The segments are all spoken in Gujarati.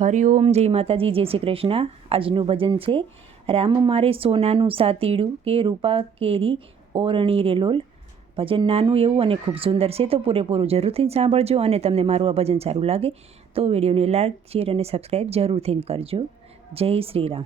હરિઓમ જય માતાજી, જય શ્રી કૃષ્ણ. આજનું ભજન છે, રામ મારે સોનાનું સાતીડું કે રૂપા કેરી ઓરણી રેલોલ. ભજન નાનું એવું અને ખૂબ સુંદર છે, તો પૂરેપૂરું જરૂરથી સાંભળજો અને તમને મારું આ ભજન સારું લાગે, તો વિડીયોને લાઈક, શેર અને સબસ્ક્રાઈબ જરૂરથી કરજો. જય શ્રી રામ.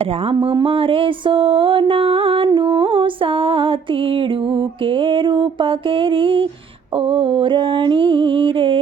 રામ મારે સોનાનું સાતીડું કે રૂપા કેરી ઓરણી રે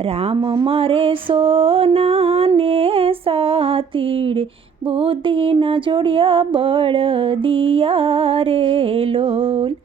રામ મારે સોનાને સાતીડે, બુદ્ધિના જોડ્યા બળ દિયા રે લોલ.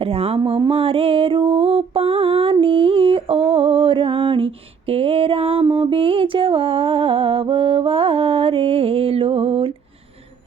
રામ મારે રૂપાની ઓરણી, કે રામ બીજ વાવવારે લોલ.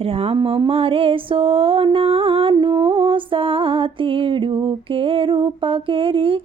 રામ મારે સોનાનું સાતીડું, કે રૂપા કેરી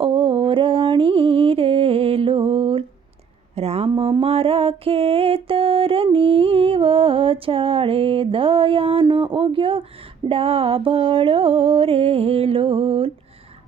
ઓરણી રે લોલ રામ મારા ખેતરની વછાળે દયાનો ઉગ્યો ડાભળો રે લોલ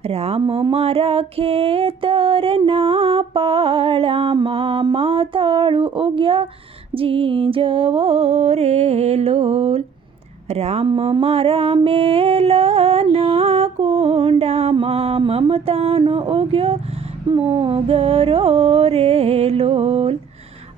રામ મારા ખેતરના પાળામાં માથાળું ઉગ્યા જીંજવો રે લોલ રામ મારા મેલના મોગરો રે લોલ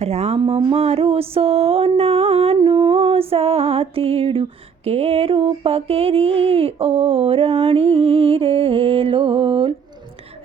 રામ મારું સોનાનું સાતીડું કેરું પકેરી કેરી ઓરણી રે લોલ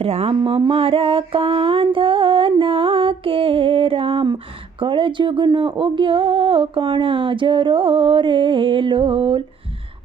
રામ મારા કાંધના કે રામ કળજુગનો ઉગ્યો કણજરો રે લોલ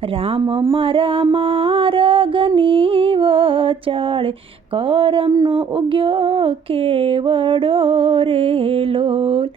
રામ મારા માર્ગની વચાળે, કરમનો ઉગ્યો કેવડો રે લોલ.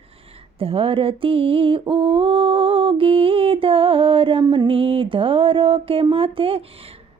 ધરતી ઉગી ધરમની ધરો કે માથે,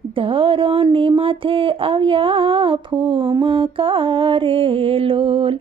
ધરોની માથે આવ્યા ફૂમકારે લોલ.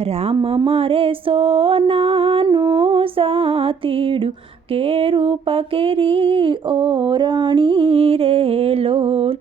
રામ મારે સોનાનું સાતીડું કે રૂપા કેરી ઓરણી રે લોલ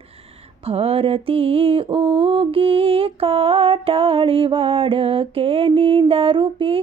ફરતી ઉગી કાટાળી વાડ કે નિંદા રૂપી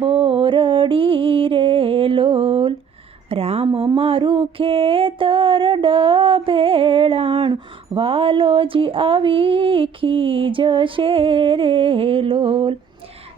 બોરડી રે લોલ રામ મારું ખેતર ડભેળાણું વાલોજી આવી ખીજશે રે લોલ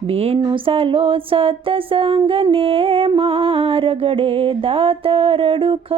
બેનું સાલો સત્સંગને મારગડે દાતર દુઃખ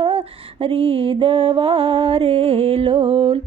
રીદવારે લોલ.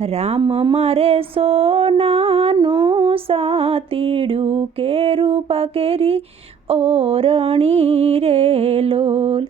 રામ મારે સોનાનું સાતીડું કેરી ઓરણી રે લોલ.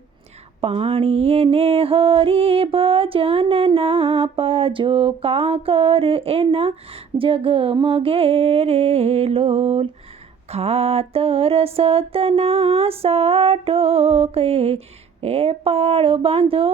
પાણી એને હરી ભજનના પાજો, કાકર એના જગમગે રે લોલ. ખાતર સતના સાટો કે એ પાળ બાંધો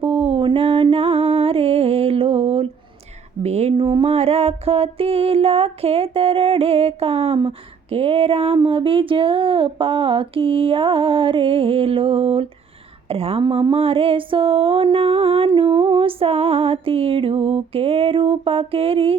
પૂનના રે લોલ. બેનું મારા ખતીલા ખેતરડે કામ, કે રામ બીજ પાકિયા રે લોલ. રામ મારે સોનાનું સાતીડું કેરી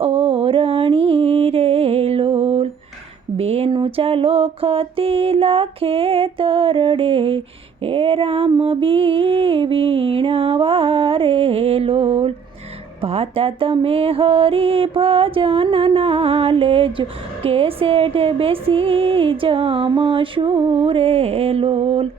ઓરણી રે લોલ બેનું ચાલો ખતીલા ખેતરડે, એ રામ બી વીણવારે લોલ. ભાતા તમે હરી ભજન ના લેજો, કે શેઠ બેસી જમશું રે લોલ.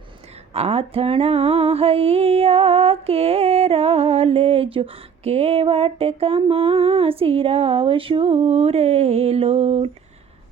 આથણા હૈયા કેરા લેજો, કે વાટકામાં શિરાવશું રે લોલ.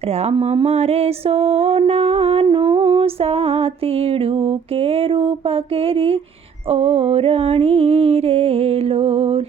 રામ મારે સોનાનું સાતીડું કેરું પકેરી કેરી ઓરણી રે લોલ.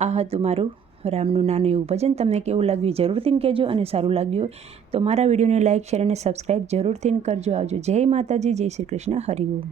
આ હતું મારું રામનું નાનું એવું ભજન તમને કેવું લાગ્યું જરૂરથી કહેજો અને સારું લાગ્યું તો મારા વિડીયોને લાઇક શેર અને સબસ્ક્રાઈબ જરૂરથી કરજો. આવજો. જય માતાજી, જય શ્રી કૃષ્ણ. હરિઓમ